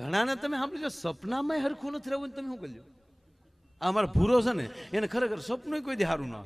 ઘણાને તમે સાંભળી જો સપનામાં હરખું નથી રહેવું તમે શું કરજો? આ અમારો ભૂરો છે ને એને ખરેખર સપનું કોઈ દી સારું ના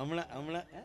હમણાં હમણાં હે?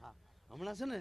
હા, હમણાં છે ને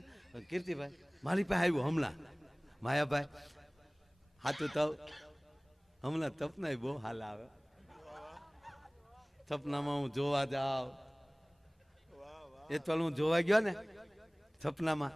કીર્તિભાઈ મારી પાસે આવ્યું હમણાં. માયાભાઈ હાથું તવ હમણાં તપના બહુ હાલ આવે. સપનામાં હું જોવા જાઉં. એ તો હું જોવા ગયો ને સપનામાં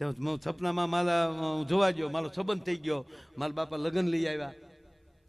તો હું સપનામાં મારા જોવા ગયો, મારો સંબંધ થઈ ગયો. મારા બાપા લગ્ન લઈ આવ્યા.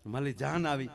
મારી જાન આવી.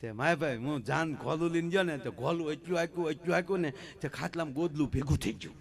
તે માય ભાઈ, હું જાન ઘોલું લઈને ગયો ને, તો ઘોલું એટલું આક્યું એટલું આક્યું ને, તે ખાટલામાં ગોદલું ભેગું થઈ ગયું.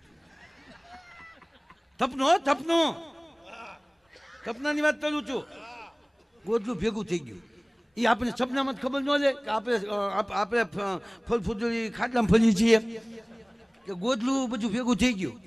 થપનો થપનો સપનાની વાત કરું છું. ગોદલું ભેગું થઈ ગયું. એ આપણે સપનામાં ખબર ન લે કે આપણે આપણે ફ- ફળ ફૂદડી ખાટલામાં ફરીએ છીએ. કે ગોદલું બધું ભેગું થઈ ગયું.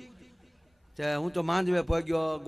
હું તો માંડવે પગ્યો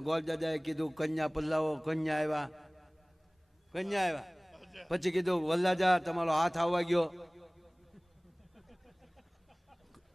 ગોળ અ, દાદાએ કીધું કન્યા પલ્લાવો કન્યા આવ્યા કન્યા આવ્યા પછી કીધું વલ્લાજા તમારો હાથ આવવા ગયો.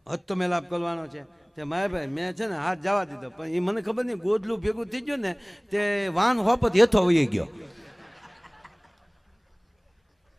હતો મેલાપ કરવાનો છે. તે માયાભાઈ મેં છે ને હાથ જવા દીધો પણ એ મને ખબર નહીં ગોદલું ભેગું થઈ ગયું ને તે વાન હોપત હેથો વહી ગયો.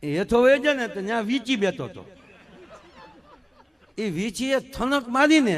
એ હેથો વહી ગયો ને તો ત્યાં વીચી બેઠો હતો. એ વીચીએ થનક મારીને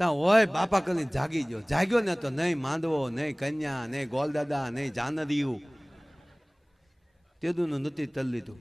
ત્યાં હોય, બાપા કરી જાગી ગયો. જાગ્યો ને તો નહીં માંદવો નહીં કન્યા, નહીં ગોલદાદા, નહીં જાનરિયું તેદું નથી તલ લીધું.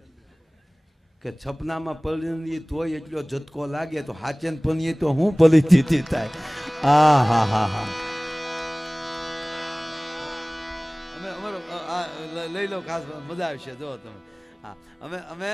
કે છપનામાં પલળી તોય એટલો ઝટકો લાગે તો હાચેન પણીએ તો હું જીતી થાય. આ હા હા હા. અમે, અમારો લઈ લો ખાસ, મજા આવશે, જો તમે. હા, અમે અમે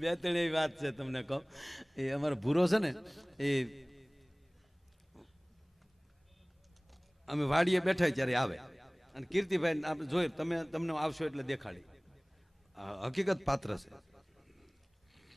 બે ત્રણ એવી વાત છે તમને કહું. એ અમારો ભૂરો છે ને, એ અમે વાડીએ બેઠા ત્યારે આવે. અને કીર્તિભાઈ આપણે જોઈએ, તમે, તમને આવશો એટલે દેખાડી. હકીકત પાત્ર છે.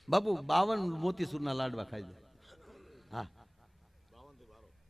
બાપુ, બાવન મોતીસૂરના લાડવા ખાઈ જાય હા.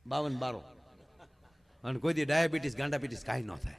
બાવન બારો. અને કોઈ દી ડાયાબિટીસ, ગાંડાબિટીસ કાંઈ ન થાય.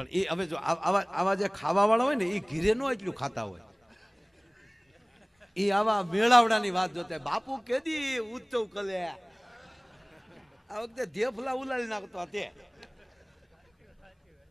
પણ એ હવે જો આવા આવા જે ખાવાવાળા હોય ને, એ ઘીરે નો એટલું ખાતા હોય. એ આવા મેળાવડાની વાત જોતા. બાપુ કેદી ઉત્સવ કલે આ વખતે ધેફલા ઉલાળી નાખતો તે.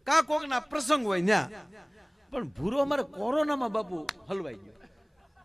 કા કોકના પ્રસંગ હોય ન્યા. પણ ભૂરો અમારે કોરોનામાં બાપુ હલવાઈ ગયો.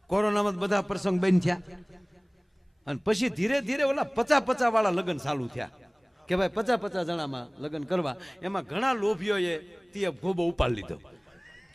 કોરોનામાં બધા પ્રસંગ બંધ થયા. અને પછી ધીરે ધીરે ઓલા પચા પચા વાળા લગ્ન ચાલુ થયા. કે ભાઈ પચાસ પચાસ જણામાં લગ્ન કરવા. એમાં ઘણા લોભીઓએ તે ભોબો ઉપાડી લીધો.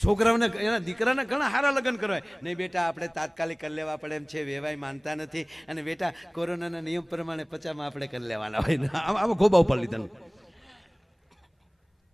છોકરાઓને એના દીકરાને ઘણા સારા લગ્ન કરવાય નહીં બેટા, આપણે તાત્કાલિક કરી લેવા પડે એમ છે, વેવાય માનતા નથી. અને બેટા, કોરોનાના નિયમ પ્રમાણે પચામાં આપણે કરી લેવાના હોય. આમાં ખોબા ઉપાડી લીધા.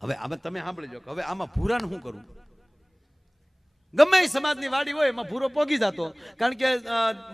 હવે આમાં તમે સાંભળી જો હવે આમાં ભૂરાને શું કરવું ગમે એ સમાજની વાડી હોય એમાં ભૂરો પોગી જતો. કારણ કે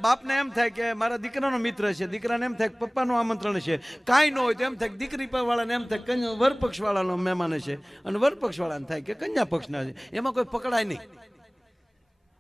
બાપને એમ થાય કે મારા દીકરાનો મિત્ર છે, દીકરાને એમ થાય કે પપ્પાનું આમંત્રણ છે. કાંઈ ન હોય તો એમ થાય કે દીકરી વાળાને એમ થાય કંઈ કન્યા વરપક્ષ મહેમાન છે. અને વરપક્ષવાળાને થાય કે કન્યા પક્ષના છે. એમાં કોઈ પકડાય નહીં.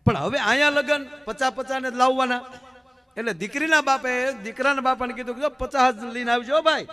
પણ હવે અહીંયા લગ્ન પચા પચાને જ લાવવાના. એટલે દીકરીના બાપે, દીકરાના બાપાને કીધું કે પચાસ લઈને આવજો ભાઈ.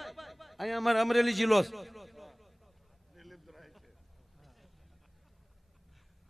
અહીંયા અમારે અમરેલી જિલ્લો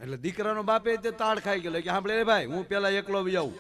એટલે દીકરાનો બાપે તે તાળ ખાઈ ગયેલો. કે આપણે ભાઈ, હું પેલા એકલો જાઉં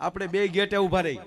આપણે બે ગેટે ઊભા રહી.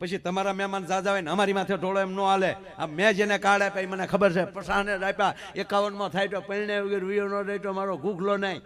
પછી તમારા મહેમાન જાજા હોય ને, અમારી માથે ઢોળો એમ ન હાલે. આ મેં જેને કાર્ડ આપ્યા એ મને ખબર છે. પસાને આપ્યા. એકાવનમાં થાય તો પૈણે વગર વિયો ન રહે તો મારો ગુગલો નહીં.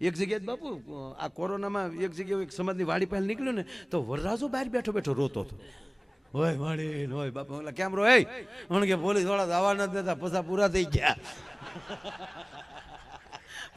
એક જગ્યાએ બાપુ, આ કોરોનામાં એક જગ્યાએ એક સમાજની વાડી પાસે નીકળ્યું ને, તો વરરાજો બહાર બેઠો બેઠો રોતો હતો. હોય વાડી હોય બાપુ, ઓલા કેમરો એ મને કે પોલીસવાળા આવવા નથી દેતા, પૈસા પૂરા થઈ ગયા.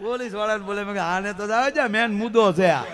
પોલીસ વાળાને બોલે મેં આને તો જાવે છે મેન મુદ્દો છે આ.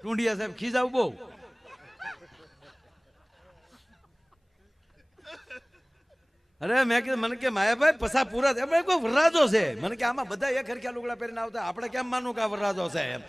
ટુંડિયા સાહેબ ખીજાવ બહુ. અરે મેં કીધું, મને કે માયાભાઈ, પસા પૂરા થયા. મેં કોઈ વરરાજો છે. મને કે આમાં બધા એક હરખ્યા લુગડા પહેરીને આવતા. આપણે કેમ માનવું કે આ વરરાજો છે એમ?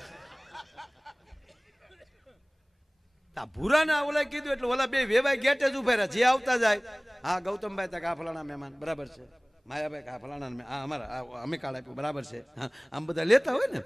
આ ભૂરાના ઓલા કીધું, એટલે ઓલા બે વેવાય ગેટે જ ઊભા રહ્યા. જે આવતા જાય. હા, ગૌતમભાઈ તક આ ફલાણા મહેમાન. બરાબર છે. માયાભાઈ આ ફલાણા આ અમારા અમે કાળ આપ્યું, બરાબર છે. હા, આમ બધા લેતા હોય ને,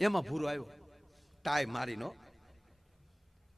એમાં ભૂરો આવ્યો. ટાઈ મારીનો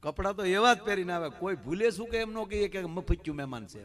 કપડાં તો એવા જ પહેરીને આવે, કોઈ ભૂલે શું કે એમ નો કહીએ કે મફચ્યું મહેમાન છે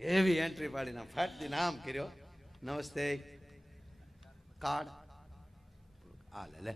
એવી એન્ટ્રી પાડીને ફાટતી નામ કર્યો. નમસ્તે. કાર્ડ આ લે લે.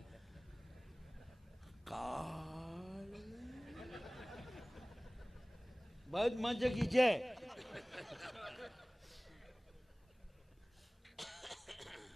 કાર્ડ બસ મજકી છે.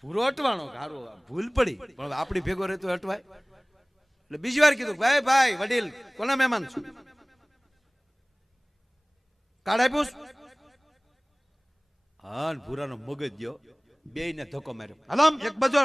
ભૂરો અટવાનો ગારો ભૂલ પડી. પણ આપણી ભેગો રહેતો અટવાય. એટલે બીજી વાર કીધું, ભાઈ ભાઈ, વડીલ, કોના મહેમાન છું? કાર્ડ આપ્યું? હા ભૂરાનો મગજ ગયો. બે ને ધક્કો માર્યો. હલામ એક બાજુ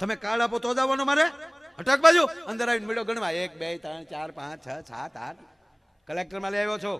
તમે કાર્ડ આપો તો જ આવવાનો મારે. અટક બાજુ. અંદર આવીને મેળો ગણવા એક, બે, ત્રણ, ચાર, પાંચ, છ, સાત, આઠ. કલેક્ટરમાં લઈ આવ્યો છો.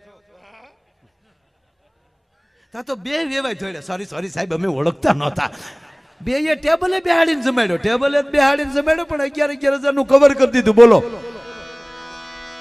તા તો બે વેવાય જોડે. સોરી સોરી સાહેબ, અમે ઓળખતા નહોતા. બે એ ટેબલે બેહાડીને જમાડ્યો. ટેબલે બેહાડીને જમાડ્યો, પણ અગિયાર અગિયાર હજારનું કવર કરી દીધું. બોલો.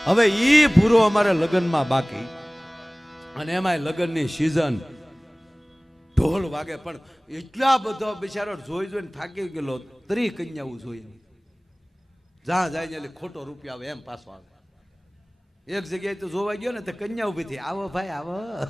હવે ઈ ભૂરો અમારે લગ્નમાં બાકી. અને એમાંય લગ્નની સિઝન ઢોલ વાગે, પણ એટલા બધો બિચારો જોઈ જોઈને થાકી ગયેલો. તરી કન્યાઓ જોઈએ જ્યાં જાય ને એટલે ખોટો રૂપિયા આવે, એમ પાછો આવે. એક જગ્યાએ તો જોવા ગયો ને, તો કન્યા ઊભી થઈ. આવો ભાઈ, આવો.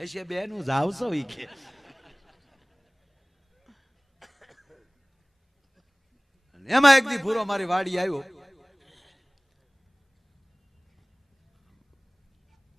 હશે બેનું જાવશો ઈ કે. એમાં એક દી ભૂરો મારી વાડી આવ્યો.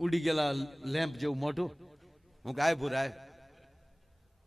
ઉડી ગયેલા લેમ્પ જેવું મોઢું. હું ગાય ભૂરાય,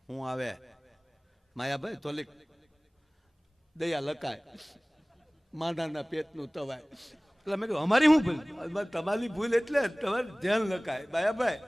હું આવે. માયાભાઈ, તોલિક દયા લકાય માનાના પેટનું તવાય. એટલે મેં કહ્યું અમારી શું ભૂલ? તમારી ભૂલ એટલે તમારે ધ્યાન લખાય. બાયાભાઈ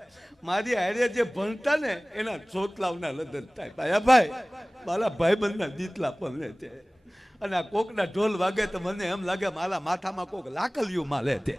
મારી હારે જે ભણતા ને, એના ચોતલાવના લદન થાય. બાયાભાઈ મારા ભાઈબંધના દીતલા પણ તે અને આ કોકના ઢોલ વાગે તો મને એમ લાગે મારા માથામાં કોક લાકલિયું માલે તે.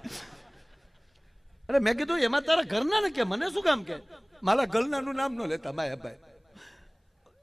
અરે મેં કીધું, એમાં તારા ઘરના ને કે? મને શું કામ કે? મારા ઘરનાનું નામ ન લેતા, માયાભાઈ.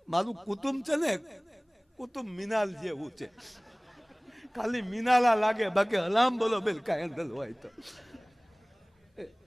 મારું કુટુંબ છે ને, કુટુંબ મિનાલ જેવું છે. ખાલી મિનાલા લાગે, બાકી હલામ બોલો બેલ કાંઈ હોય તો.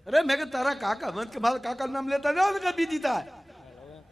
અરે મેં કે તારા કાકા, મને કે મારા કાકાનું નામ લેતા જાઓ ને કે બીજી થાય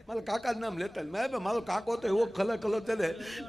મારા કાકાનું નામ લેતા મેં મારો કાકો તો એવો ખલો ખલો છે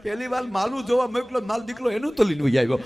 પહેલી વાર માલું જોવા મોકલો માલ દીકરો એનું તો લઈને આવ્યો.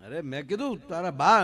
અરે મેં કીધું, તારા બા,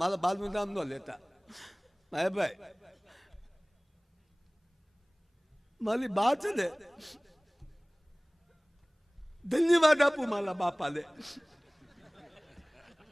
મારા બાલનું નામ ન લેતા. મારે ભાઈ, મારી બા છે ને, ધન્યવાદ આપું મારા બાપાને.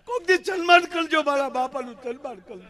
કોક દી સન્માન કરજો મારા બાપાનું, સન્માન કરજો.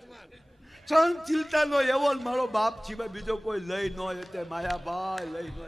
સહનશીલતાનો એવો મારો બાપ સિવાય બીજો કોઈ લઈ ન તે માયાભાઈ લઈ ન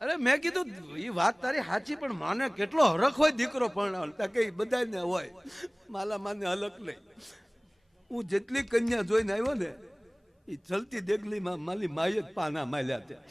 અરે મેં કીધું એ વાત તારી સાચી, પણ માને કેટલો હરખ હોય દીકરો પણ. કે બધાને હોય, માલા માને હલક નહીં. હું જેટલી કન્યા જોઈને આવ્યો ને એ ચલતી દેગલીમાં માલી માય જ પાના માલ્યા ત્યાં.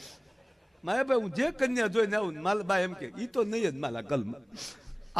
માયા ભાઈ, હું જે કન્યા જોઈને આવું મારા બા એમ કે એ તો નહીં જ માલા ગલમાં.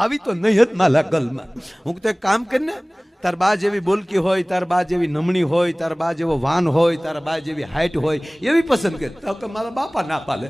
આવી તો નહીં જ મારા ગલમાં. હું તો કામ કરીને તાર બા જેવી બોલકી હોય, તાર બા જેવી નમણી હોય, તાર બા જેવો વાન હોય, તાર બા જેવી હાઈટ હોય, એવી પસંદ કર. તો મારા બાપા ના પાલે.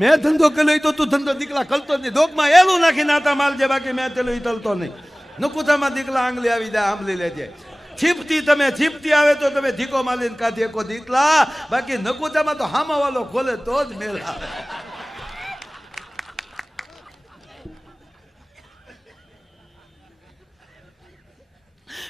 મેં ધંધો કર્યો તો તું ધંધો દીકલા કરતો જ નહીં. દોકમાં એલું નાખી નાતા માલ જે બાકી મેં તેલું તલતો નહીં. નકુતામાં દીકલા આંગલી આવી જાય, આંબલી લેજે. છીપતી તમે છીપતી આવે તો તમે ધીકો માલીને કાઢી એકો દીકલા બાકી નકુતામાં તો હામાવાલો ખોલે તો જ મેળ. આવે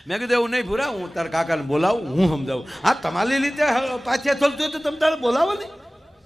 મેં કીધું એવું નહીં ભૂરા હું તારા કાકાને બોલાવું હું સમજાવું. હા તમારી હ- પાછે હોય તો તમે તારે બોલાવો ને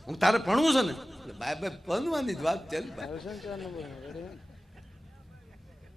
હું તારે ભણવું છે ને. બાય ભાઈ ભણવાની જ વાત ને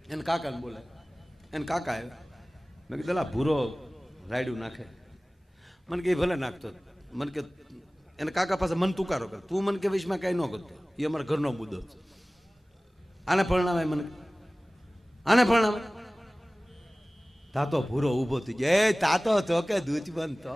એને કાકાને બોલાય. એને કાકા આવ્યા. મેં કીધું "લા, ભૂરો રાયડું નાખે. મને કે ભલે નાખતો. મને કે એને કાકા પાસે મન તુકારો કર. તું મને કે વિશમાં કાંઈ ન કરતો. એ અમારા ઘરનો મુદ્દો આને પરણાવે મને. આને પરણાવે તાતો ભૂરો ઊભો થઈ ગયો. એ તાતો તો કે દૂધ બનતો.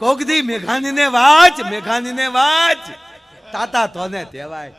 કોક દી મેઘાની ને વાચ મેઘાની ને વાચ. તાતા તો ને તેવાય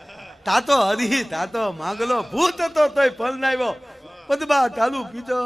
તાતો હરી, તાતો માંગલો. ભૂત હતો તોય ફલ નાવ્યો પદબા ચાલુ પીજો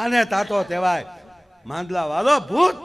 આને તાતો તેવાય માંદલા વાળો ભૂત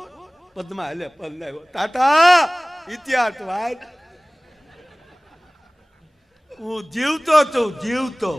પદમાં એટલે ફલ નાવ્યો તાતા ઇતિહાસ વાત હું જીવતો છું, જીવતો.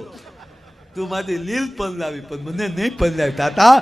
તું મારી લીલ પલ્લાવી પણ મને નહીં પલ્લાવી તાતા.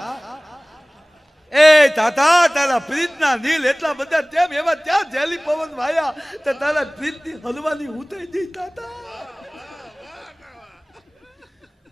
એ તાતા, તારા પ્રીતના નીલ એટલા બધા તેમ એવા ત્યાં જેલી પવન વાયા તો તારા પ્રીતની હલવાની ઉતરી જઈ તાતા.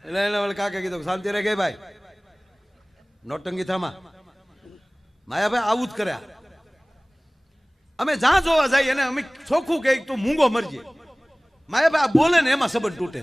એટલે એને વળી કાકે કીધું શાંતિ રે ગઈ ભાઈ. નોટંગી થામા. માયાભાઈ આવું જ કર્યા. અમે જ્યાં જોવા જઈએ એને અમે ચોખ્ખું કહે તું મૂંગો મરજે માયાભાઈ બોલે ને એમાં સંબંધ તૂટે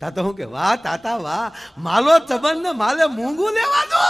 તાતા હું કે, વાહ, તાતા, વાહ, માલો સંબંધ ને માલે મૂંગું દો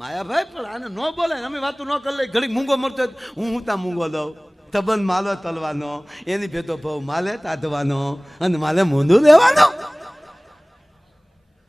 માયાભાઈ પણ આને ન બોલે અમે વાતો ન કરી લઈ ઘડી મૂંગો મરતો હું હું ત્યાં મૂંગો દઉં? તબન માલો તલવાનો, એની ભેતો ભાવ માલે તાધવાનો અને માલે મૂંદું લેવાનો.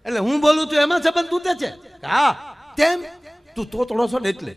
એટલે હું બોલું છું એમાં સંબંધ તૂટે છે? હા, તેમ? તું તોતડો છો ને એટલે.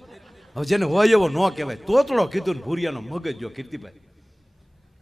હવે જેને હોય એવો ન કહેવાય. તોતલો કીધું ને ભૂરિયાનો મગજ જો કીર્તિભાઈ.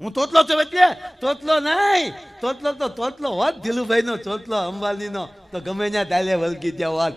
હું તોતલો છું એટલે તોતલો નહીં. તોતલો તો તોતલો હોત ધીલુભાઈ નો તોતલો અંબાની નો તો ગમે ત્યાં દાલે વલકી ત્યાં હોત.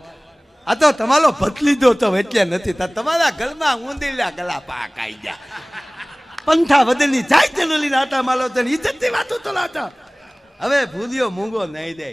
આ તો તમારો ભતલી દો તો એટલે નથી તમારા ઘરમાં ઊંધીલા ગલા પાક આઈ ગયા. પંથા વધેની જાય તેનો લીધા હતા માલો ઇજ્જતની વાતો તો લાતા. હવે ભૂલ્યો મૂંગો નહીં દે.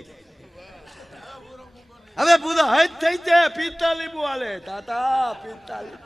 હવે ભૂલો હજ થઈ જાય પિસ્તાલી હાલે તાતા પિસ્તાલી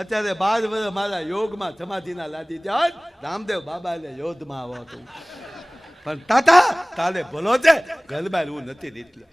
અત્યારે બાદ બધા મારા યોગમાં સમાધિના લાદી જાય રામદેવ બાબા એટલે યોધમાં આવો તું પણ તાતા તાલે ભલો છે. ગલબાઈ હું નથી નીકળ્યો.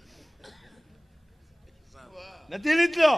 નથી નીકળ્યો?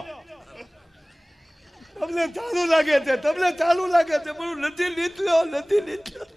તમને ચાલુ લાગે છે, તમને ચાલુ લાગે છે હું નથી નીકળ્યો નથી નીકળ્યો.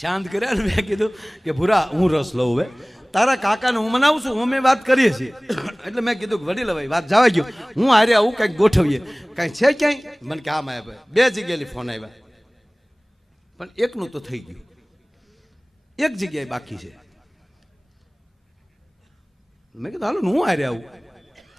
શાંત કર્યા ને મેં કીધું કે ભૂરા, હું રસ લઉં હવે. તારા કાકાને હું મનાવું છું, અમે વાત કરીએ છીએ. એટલે મેં કીધું કે વડીલ ભાઈ વાત જવા ગયો હું હારે આવું, કંઈક ગોઠવીએ. કાંઈ છે ક્યાંય? મને કે આમ આવ્યા ભાઈ, બે જગ્યાએ ફોન આવ્યા. પણ એકનું તો થઈ ગયું. એક જગ્યાએ બાકી છે. મેં કીધું, હાલો હું હારે આવું.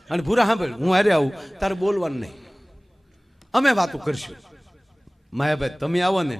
અને ભૂરા સાંભળ હું હારે આવું, તારે બોલવાનું નહીં. અમે વાતો કરશું. માયાભાઈ તમે આવો ને.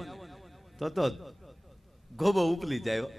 તો તો ગોબો ઉપલી જાય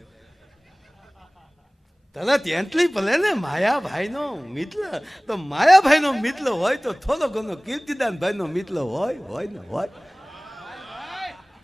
તને તેટલી ભલે ને માયાભાઈ નો મિત્ર. તો માયાભાઈ નો મિત્ર હોય તો થોડો ઘણો કીર્તિદાન ભાઈ નો મિત્ર હોય હોય ને હોય.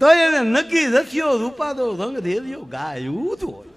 તો એને નક્કી રસ્યો, રૂપાદો, રંગ રેલિયો ગાયું જ હોય.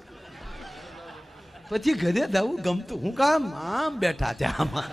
પછી ઘરે જવું ગમતું. હું કામ આમ બેઠા છે આમાં.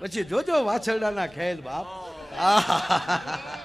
પછી જોજો વાછરડાના ખેલ બાપ. આહાહાહા.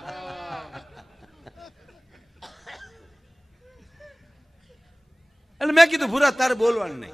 એટલે મેં કીધું, ભૂરા, તારે બોલવાનું નહીં.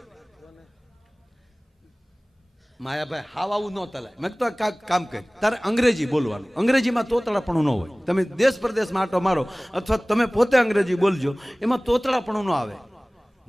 માયાભાઈ હાવ આવું ન તલાય. મેં તો કામ કરી. તારે અંગ્રેજી બોલવાનું. અંગ્રેજીમાં તોતળાપણું ન હોય. તમે દેશ પ્રદેશમાં આટો મારો અથવા તમે પોતે અંગ્રેજી બોલજો, એમાં તોતળાપણું ન આવે.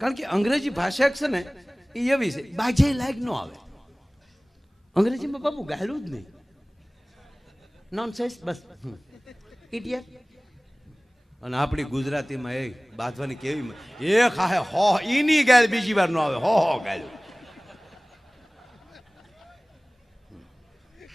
કારણ કે અંગ્રેજી ભાષા એક છે ને, એ એવી છે બાજે લાયક ન આવે. અંગ્રેજીમાં બાબુ ગાયલું જ નહીં. નોન સેન્સ બસ. ઇડિયટ અને આપણી ગુજરાતીમાં એ બાંધવાની કેવી એ ખાહે હો, ઈની ગાય બીજી વાર ન આવે. હો હો ગાય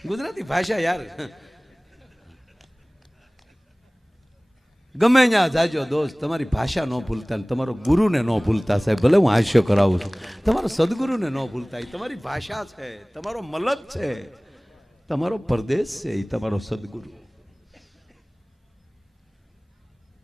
ગુજરાતી ભાષા યાર. ગમે ત્યાં જાજો દોસ્ત, તમારી ભાષા ન ભૂલતા તમારો ગુરુને ન ભૂલતા સાહેબ. ભલે હું હાસ્ય કરાવું છું. તમારો સદગુરુને ન ભૂલતા. એ તમારી ભાષા છે, તમારો મલક છે, તમારો પરદેશ છે એ તમારો સદગુરુ.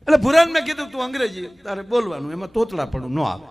એટલે ભુરાન મેં કીધું, તું અંગ્રેજી, તારે બોલવાનું, એમાં તોતળાપણું ન આવે.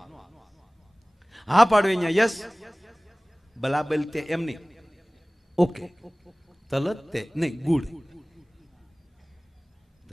હા પાડવે અહીંયા, યસ. બલાબલ તે એમ નહીં. ઓકે. તલત તે નહીં, ગુડ.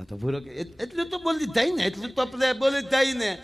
તો ભૂરો કે "એટ- એટલું તો બોલી જાય ને, એટલું તો આપણે બોલી જાય ને.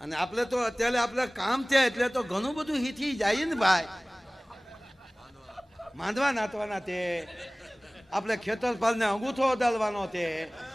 અને આપણે તો અત્યારે આપણે કામ છે એટલે તો ઘણું બધું હીથી જાય ને ભાઈ. માંડવા નાતવાના તે. આપણે ખેતરપાલને અંગૂઠો અડાડવાનો તે હા.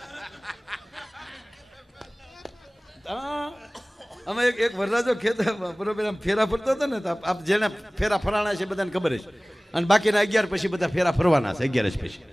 અમે એક એક વરરાજો ખેતર બરોબર, આમ ફેરા ફરતો હતો ને આપ- જેને ફેરા ફરાણા છે બધાને ખબર છે અને બાકીના અગિયાર પછી બધા ફેરા ફરવાના છે, અગિયાર પછી.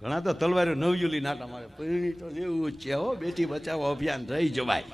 ઘણા તો તલવારો નવયુલી નાટા મારે પૈણી તો એવું જ છે હો, બેટી બચાવો અભિયાન, રહી જવાય.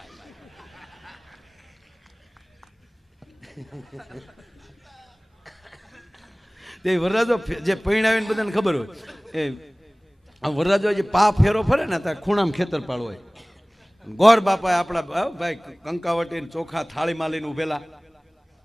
તે વરરાજો જે પરિણાવીને બધાને ખબર હોય, એ વરરાજો જે પા ફેરો ફરે ને, ત્યાં ખૂણામાં ખેતર પાડ હોય. ગોર બાપા આપણા ભાઈ, કંકાવટી ચોખા થાળીમાં લઈને ઉભેલા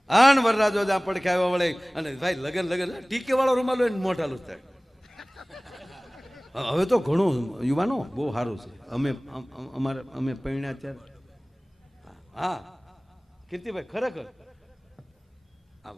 આન વરરાજો જ્યાં પડખે આવ્યો વળે, અને ભાઈ, લગન લગન ટીકે વાળો રૂમાલ હોય ને મોઢાલું થાય. હવે તો ઘણું યુવાનો બહુ સારું છે. અમે અમ- અમ- અમારે અમે પૈણ્યા ત્યારે. હા. કીર્તિભાઈ, ખરેખર.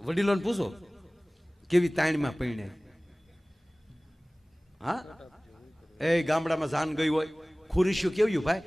વડીલોને પૂછો, કેવી તાણીમાં પૈણે હા? એ ગામડામાં જાન ગઈ હોય. ખુરીશું કેવું ભાઈ?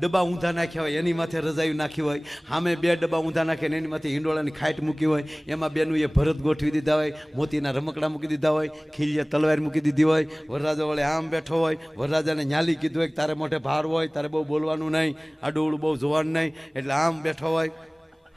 ડબ્બા ઊંધા નાખ્યા હોય, એની માથે રજાયું નાખી હોય, સામે બે ડબ્બા ઊંધા નાખે ને એની માથે હિંડોળાની ખાટ મૂકી હોય, એમાં બેનું એ ભરત ગોઠવી દીધા હોય, મોતીના રમકડા મૂકી દીધા હોય, ખીલીએ તલવાર મૂકી દીધી હોય, વરરાજા વળે આમ બેઠો હોય, વરરાજાને ન્યાલી કીધું હોય કે તારે મોઢે ભાર હોય, તારે બહુ બોલવાનું નહીં, આડું બહુ જોવાનું નહીં, એટલે આમ બેઠો હોય.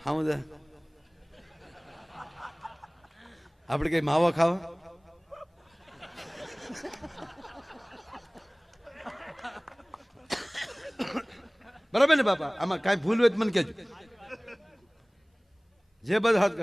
હા આપણે કંઈ માવા ખાવા? બરાબર ને બાપા? આમાં કાંઈ ભૂલ હોય તો મને કહેજો. જે બધા હાથ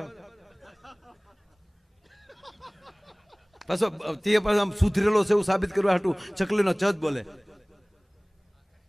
પાછો, તે પાછો આમ સુધરેલો છે એવું સાબિત કરવા હાટું ચકલીનો ચજ બોલે.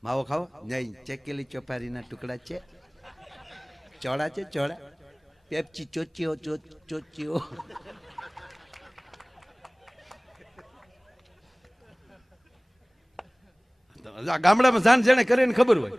માવો ખાવો? નહીં, ચકેલી ચોપારીના ટુકડા છે. ચોળા છે, ચોળા. પેપચી ચોચીઓ ચોચીઓ. ગામડામાં જાણ જેને કરીને ખબર હોય.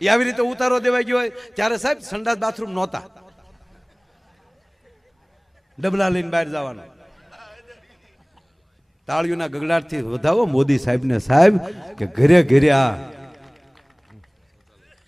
એ આવી રીતે ઉતારો દેવાઈ ગયો હોય, ત્યારે સાહેબ સંડાસ બાથરૂમ નહોતા. ડબલા લઈને બહાર જવાનું. તાળીઓના ગગડાટથી વધાવો, મોદી સાહેબને સાહેબ, કે ઘરે ઘરે આ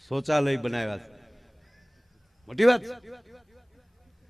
શૌચાલય બનાવ્યા મોટી વાત.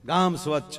ગામ સ્વચ્છ.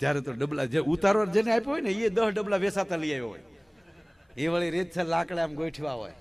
ત્યારે તો ડબલા જે ઉતારો જેને આપ્યો હોય ને, એ દસ ડબલા વેસાતા લઈ આવ્યો હોય. એ વળી રીત છે લાકડા આમ ગોઠવા હોય.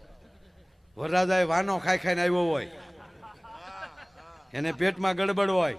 વરરાજાએ વાનો ખાઈ ખાઈને આવ્યો હોય. એને પેટમાં ગડબડ હોય.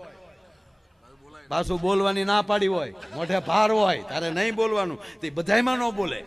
પાછું બોલવાની ના પાડી હોય. મોઢે ભાર હોય. તારે નહીં બોલવાનું. તે બધાયમાં ન બોલે.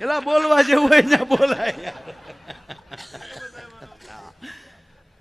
એલા બોલવા જેવું હોય ને બોલાય.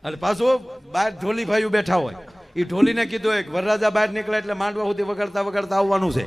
અને પાછું બહાર ઢોલી ભાઈઓ બેઠા હોય. એ ઢોલીને કીધું એક, વરરાજા બહાર નીકળે એટલે માંડવા સુધી વગાડતા વગાડતા આવવાનું છે.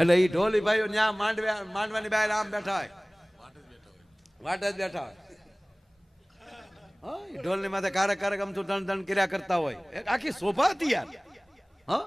એટલે એ ઢોલી ભાઈઓ ત્યાં માંડવા માંડવાની બહાર આમ બેઠા હોય. વાટ જ બેઠા હોય. હા, ની માથે કારક કારક આમ ધણ ધણ કર્યા કરતા હોય. આખી શોભા હતી યાર. હા?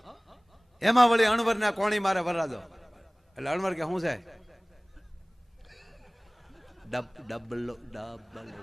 એમાં વળી અણવર ના કોણી મારે વરરાજો એટલે અણવર કે શું છે? ડબલો ડબલો.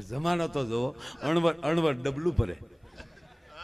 જમાનો તો જો અણવર અણવર ડબલું ભરે.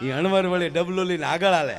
એ અણવર વળી ડબલું લઈને આગળ હાલે.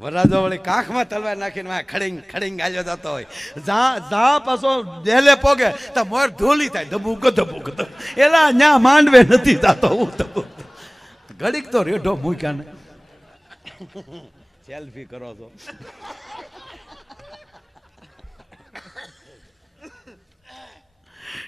વરરાજો વળી કાંખમાં તલવાર નાખીને વાંહે ખડીંગ ખડીંગ ગાલ્યો જતો હોય. જા જા પાછો ડેલે પોગે, તો મોર ધૂલી થાય. ધબુક ધબુક. એલા ન્યા માંડવે નથી જાતો હું ધબુક ઘડીક તો રેઢો મૂક્યા ને. સેલ્ફી કરો છો.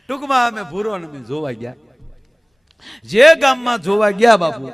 ટૂંકમાં અમે ભૂરો અમે જોવા ગયા. જે ગામમાં જોવા ગયા બાપુ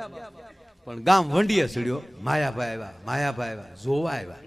પણ ગામ વંડીએ સીડ્યો. માયાભાઈ આવ્યા માયાભાઈ આવ્યા, જોવા આવ્યા.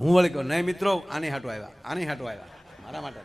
હું વળી કહું, નહીં મિત્રો, આની હાટો આવ્યા, આની હાટો આવ્યા. મારા માટે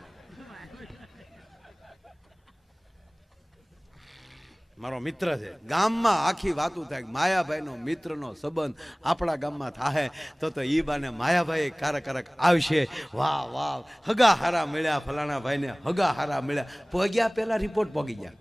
મારો મિત્ર છે. ગામમાં આખી વાતું થાય માયાભાઈનો મિત્રનો સંબંધ આપણા ગામમાં થાય તો તો ઈ બાને માયાભાઈ કારક કારક આવશે. વાહ વાહ. હગા હારા મળ્યા ફલાણા ભાઈને હગા હારા મળ્યા. પગ્યા, પહેલા રિપોર્ટ પગી ગયા.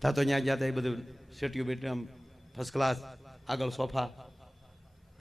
તા તો ત્યાં ગયા તા એ બધું સેટિયું બેટ્યું આમ ફર્સ્ટ ક્લાસ આગળ સોફા.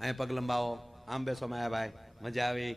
અહીં પગ લંબાવો. આમ બેસો માયાભાઈ. મજા આવી.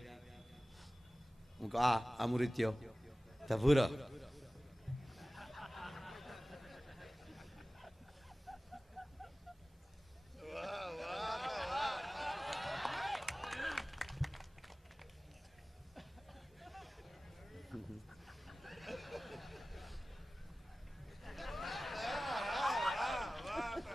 હું કહું, આ આ મુરિત્યો તા ભૂરો એટલે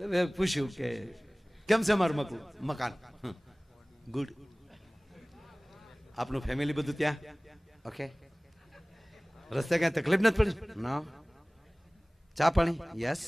મેં પૂછ્યું કે કેમ છે મારું મકું, મકાન? ગુડ આપનું ફેમિલી બધું ત્યાં? ઓકે રસ્તે કાંઈ તકલીફ નથી પડી? ના. ચા પાણી? યસ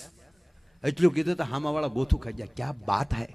એટલું કીધું તો હામાવાળા ગોથું ખાઈ ગયા. ક્યાં બાત હે?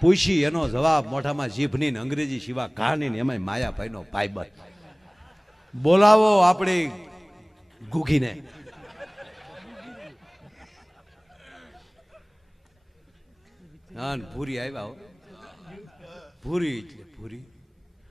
પૂછી એનો જવાબ મોઢામાં જીભની ને અંગ્રેજી સિવા કહાની ને એમાંય માયાભાઈનો ભાઈ બોલાવો આપણી ગુગીને હા ને ભૂરી આવ્યા હો ભૂરી એટલે ભૂરી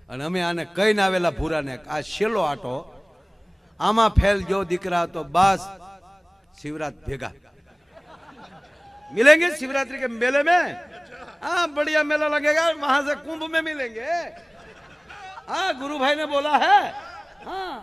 અને અમે આને કહીને આવેલા ભૂરાને આ છેલ્લો આટો આમાં ફેલ જો દીકરા તો બસ શિવરાત ભેગા मिलेंगे शिवरात्रि के मेले में हाँ बढ़िया मेला लगेगा वहां से कुंभ में मिलेंगे हाँ गुरु भाई ने बोला है हाँ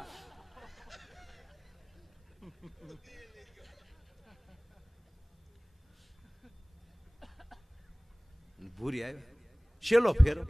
ભૂરી આવ્યા શેલો ફેરો.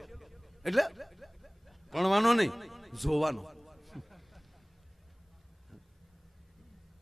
એટલે ભણવાનો નહીં, જોવાનો.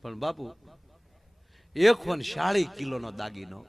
પણ બાપુ, એક વન શાળી કિલોનો દાગીનો.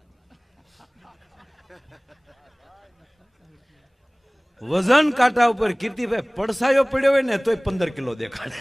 વજન કાંટા ઉપર કીર્તિભાઈ પડસાયો પડ્યો હોય ને તોય પંદર કિલો દેખાડે.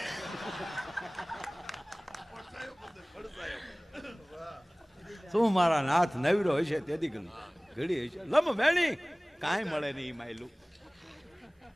શું મારા નાથ નવરો હશે તેથી ઘડી ઘડી છે. લમ વેણી. કાંઈ મળે નહીં માયલું.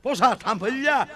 પોસા થાંભલ્યા.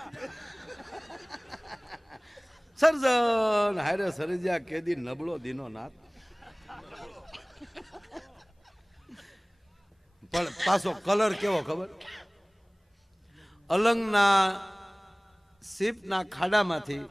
સર્જન હારે સરજ્યા કેદી નબળો દીનો નાથ. પણ પાછો કલર કેવો ખબર? અલંગના સીપના ખાડામાંથી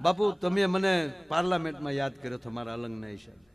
બાપુ તમે મને પાર્લામેન્ટમાં યાદ કર્યો તમારા મારા અલંગના હિસાબે.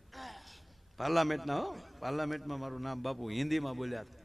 પાર્લામેન્ટના હો, પાર્લામેન્ટમાં મારું નામ બાપુ હિન્દીમાં બોલ્યા હતા.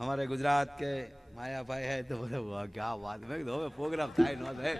અમારે ગુજરાત કે માયાભાઈ હે તો બધા આ વાત? મેં કીધું, હવે પ્રોગ્રામ થાય ન થાય.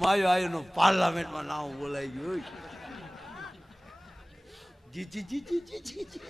માયો આયુનું પાર્લામેન્ટમાં નામ બોલાઈ ગયું જી જી જી જી જી જી જી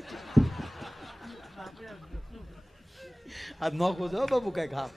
આ નોખું છો બાપુ કંઈક હા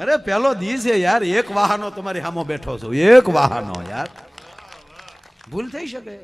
અરે પેલો દી છે યાર, એક વાહનો તમારી સામો બેઠો છો, એક વાહનો યાર. ભૂલ થઈ શકે.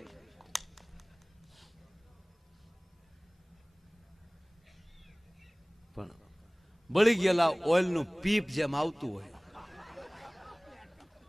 બળી ગયેલા ઓઇલનું પીપ જેમ આવતું હોય.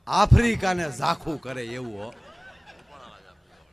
આફ્રિકાને ઝાખું કરે એવું, હો.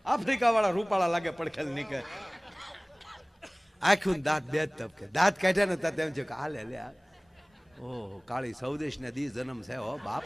આફ્રિકા વાળા રૂપાળા લાગે પડખેલ નીકળે. આખું દાંત બે જ તબકે. દાંત કાઢ્યા ને ત્યાં તેમ છે કે, હાલે, લે. ઓહો, કાળી સૌદેશ ને દી જન્મ છે, હો, બાપ.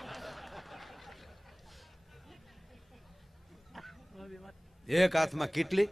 એક હાથમાં કેટલી,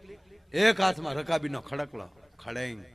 એક હાથમાં રકાબીનો ખડકલો. ખડેંગ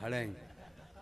ખડેંગ.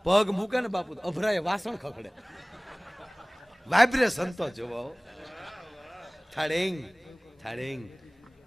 પગ મૂકે ને બાપુ અભરાય, વાસણ ખખડે. વાઇબ્રેશન તો જોવો થાડેંગ થાડેંગ.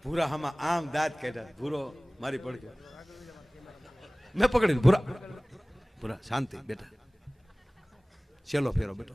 ભૂરા હામાં આમ દાંત કાઢ્યા, ભૂરો મારી પડકે મેં પકડી ભૂરા. ભૂરા, શાંતિ, બેટા. ચેલો ફેરો, બેટો.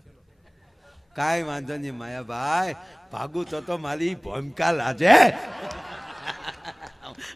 કાંઈ વાંધો નહીં, માયાભાઈ. ભાગુ તો તો મારી ભૂમિકા લાજે.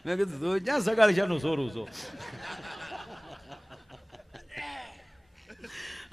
મેં કીધું, તું ક્યાં સગાડી છે સોરું છો?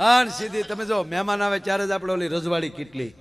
હા સીધી તમે જો, મહેમાન આવે ત્યારે જ આપણે ઓલી રજવાડી કેટલી.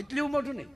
એટલું મોટું નહીં.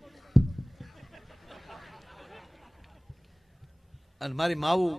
અને મારી માવું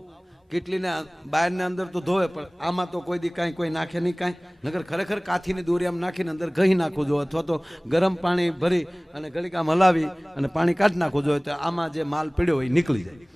કેટલીને બહારને અંદર તો ધોવે, પણ આમાં તો કોઈ દી કાંઈ, કોઈ નાખે નહીં કાંઈ. નગર ખરેખર કાથીની દોરી આમ નાખીને અંદર ઘી નાખવું જોઈએ, અથવા તો ગરમ પાણી ભરી અને ઘડીક આમ હલાવી અને પાણી કાઢી નાખવું જોઈએ, તો આમાં જે માલ પીડ્યો હોય નીકળી જાય.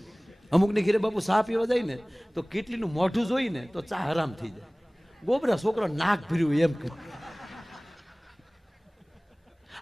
અમુકની ઘેરે બાપુ ચા પીવા જાય ને, તો કેટલીનું મોઢું જોઈને તો ચા હરામ થઈ જાય. ગોબરા છોકરો નાક ભર્યું એમ કહે.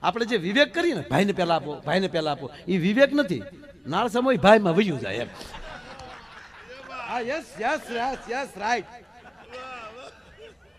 આપણે જે વિવેક કરીએ ને, ભાઈને પહેલા આપો, ભાઈને પહેલા આપો, એ વિવેક નથી. નાળ સમય ભાઈમાં વયું જાય એમ. હા yes yes yes yes right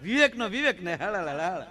Vivek નો વિવેક ને હેળા હેળા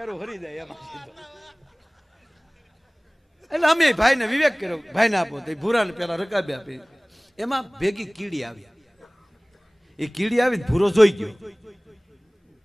એરું હરી જાય એમાં. એટલે અમે ભાઈને વિવેક કર્યો, ભાઈને આપો. તો ભૂરાને પેલા રકાબી આપી. એમાં ભેગી કીડી આવી. એ કીડી આવી ને ભૂરો જોઈ ગયો.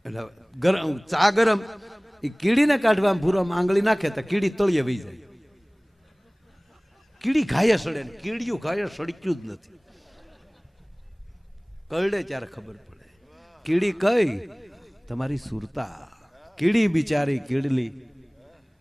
એટલે ગરમ ચા ગરમ. એ કીડીને કાઢવા ભૂરામાં આંગળી નાખે તો કીડી તળીએ વહી જાય. કીડી ઘાયે સડે ને કીડીયું ઘાયે સડક્યું જ નથી. કરડે ત્યારે ખબર પડે. કીડી કઈ? તમારી સુરતા. કીડી બિચારી કીડલી.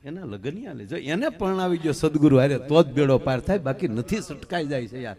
એના લગ્ન આલે જો એને પરણાવી ગયો સદગુરુ હારે તો જ બેડો પાર થાય, બાકી નથી સટકાઈ જાય છે યાર.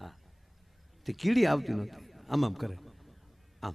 હા. તે કીડી આવતી નથી આમ આમ કરે. આમ.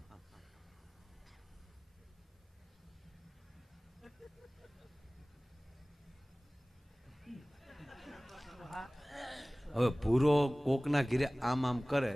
હવે ભૂરો કોકના ઘીરે આમ આમ કરે,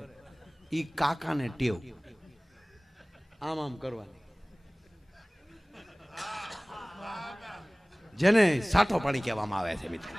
ઈ કાકાને ટેવ. આમ આમ કરવાની. જેને સાઠો પાણી કહેવામાં આવે છે મિત્રો.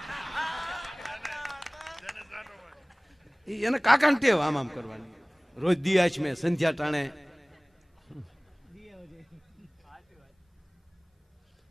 એને કાકાને ટેવ આમ આમ કરવાની. રોજ દિયાચ મેં, સંધ્યા ટાણે.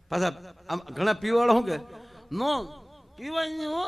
પાછા ઘણા પીવાળો શું કે, નો, પીવાય નહીં હો.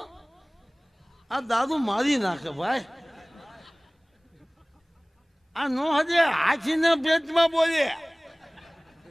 આ દાદુ મારી નાખે ભાઈ. આ નો હજે હાથીને પેટમાં બોલે.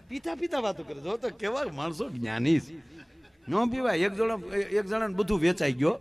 પીતા પીતા વાતો કરે જો તો કેવા માણસો જ્ઞાની છે. ન પીવાય. એક જણા, એક જણાને બધું વેચાઈ ગયો.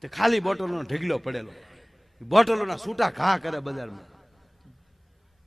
તે ખાલી બોટલોનો ઢગલો પડેલો. બોટલોના છૂટા ઘા કરે બજારમાં.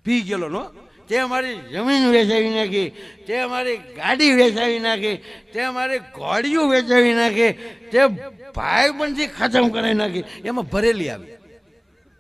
પી ગયેલો, નો? તે મારી જમીન વેચાવી નાખી, તે મારી ગાડી વેચાવી નાખી, તે મારી ઘોડીઓ વેચાવી નાખી, તે ભાઈબંધી ખતમ કરાવી નાખી. એમાં ભરેલી આવી.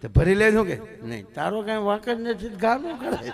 તે ભરેલી શું કે? નહીં, તારો કાંઈ વાંક જ નથી ગાડું કરે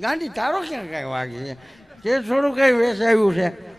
ગાંડી તારો ક્યાં કાંઈ વાગે છે? તે થોડું કાંઈ વેચાવ્યું છે.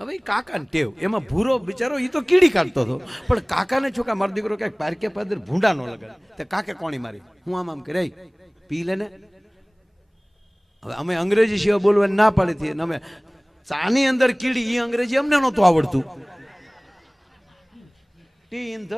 હવે કાકાને ટેવ. એમાં ભૂરો બિચારો એ તો કીડી કાઢતો હતો. પણ કાકાને છોકા મારો દીકરો ક્યાંક પારકે પાદર ભૂંડા ન લગાડે. તે કાકે કોણી મારી? હું આમ આમ કરે પી લે ને. હવે અમે અંગ્રેજી સિવાય બોલવા ના પાડી અને અમે ચાની અંદર કીડી એ અંગ્રેજી અમને નહોતું આવડતું. T in the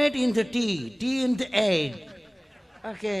at in the T T in the at okay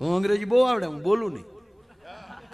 હું અંગ્રેજી બહુ આવડે, હું બોલું નહીં.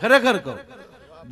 ખરેખર કહું,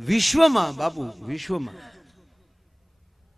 વિશ્વમાં, બાપુ, વિશ્વમાં.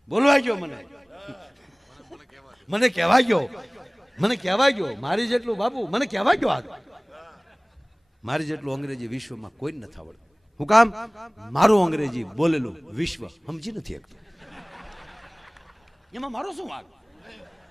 બોલવા ગયો મને. મને કહેવા ગયો મને કહેવા ગયો મારી જેટલું, બાપુ, મને કહેવા ગયો આ. મારી જેટલું અંગ્રેજી વિશ્વમાં કોઈ નથી આવડતું. હું કામ? મારું અંગ્રેજી બોલેલું વિશ્વ. સમજી નથી શકતું. એમાં મારો શું વાંક?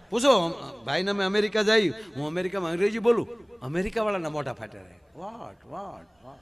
પૂછો, ભાઈને અમે અમેરિકા જઈ હું અમેરિકામાં અંગ્રેજી બોલું. અમેરિકાવાળાના મોટા ફાટે રહે. વાટ વાટ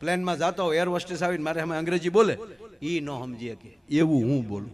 પ્લેનમાં જાતો એર હોસ્ટેસ આવીને મારે અમે અંગ્રેજી બોલે. એ ન સમજી શકે. એવું હું બોલું.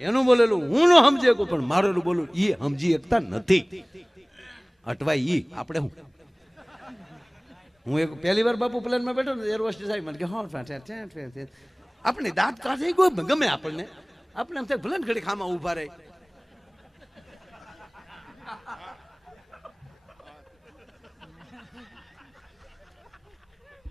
એનું બોલેલું, હું ન સમજી શકું, પણ મારેલું બોલું એ સમજી શકતા નથી. અટવાય ઈ, આપણે હું હું એક પહેલી વાર બાપુ પ્લેનમાં બેઠો ને એર હોસ્ટેસ આવી મને કે, હા. આપણે દાંત કાઢે ગમે આપણને. આપણે એમ થાય, ભલે ઘડી ખામાં ઊભા રહે.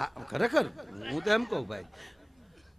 હા, ખરેખર? હું તો એમ કહું ભાઈ,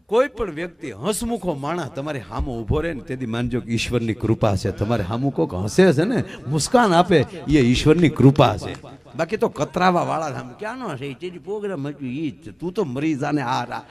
કોઈ પણ વ્યક્તિ હસમુખો માણસ તમારી હામો ઊભો રહે ને તેથી માનજો કે ઈશ્વરની કૃપા છે. તમારે હામું કોક હસે છે ને, મુસ્કાન આપે, એ ઈશ્વરની કૃપા છે. બાકી તો કતરાવા વાળા સામે ક્યાંનો હશે? એ પ્રોગ્રામ હજુ એ જ તું તો મરી જાને આ રા.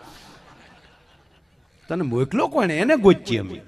તને મોકલો કોણે? એને ગોચી અમે.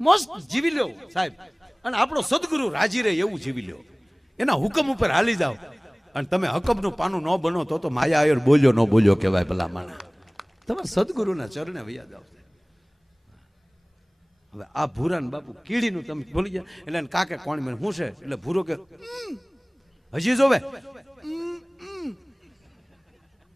મસ્ત જીવી લ્યો સાહેબ. અને આપણો સદગુરુ રાજી રહે એવું જીવી લ્યો. એના હુકમ ઉપર હાલી જાઓ. અને તમે હકમનું પાનું ન બનો તો તો માયા આયર બોલ્યો ન બોલ્યો કહેવાય ભલા માણા તમારા સદગુરુના ચરણે વૈયા જાવ હવે આ ભૂરાન બાપુ કીડીનું તમે ભૂલી ગયા. એટલે કાકે કોણ મેં શું છે? એટલે ભૂરો કે હજી જોવે.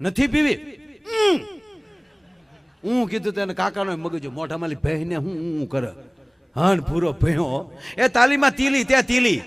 નથી પીવી? હું કીધું તેને કાકાનો મગજ મોઢામાં બહેને હું હું કરે? હણ ભૂરો ભયો એ તાલીમાં તીલી, ત્યાં તીલી.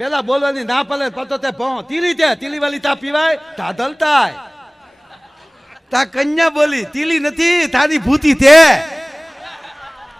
પેલા બોલવાની ના પલે પતો તે ભો. તીલી તે, તીલી વાલી તા પીવાય, તા ધલતાય તા કન્યા બોલી, તીલી નથી, તારી ભૂતી તે.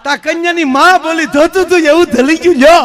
તા કન્યાની માં બોલી ધોતું તું એવું ધલી ગયું લ્યો.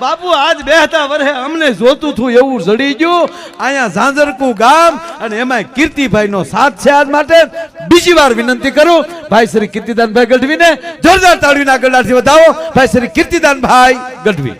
બાપુ, આજ બે હતા વરહે અમને જોતું થું એવું જડી ગયું. અહીંયા ઝાંઝરકું ગામ અને એમાં કીર્તિભાઈ નો સાથ છે આજ માટે. બીજી વાર વિનંતી કરું, ભાઈ શ્રી કીર્તિદાનભાઈ ગઢવીને જોરદાર તાળીના ગળાથી વધાવો. ભાઈ શ્રી કીર્તિદાનભાઈ ગઢવી.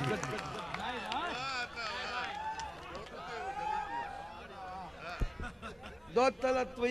Dótala tu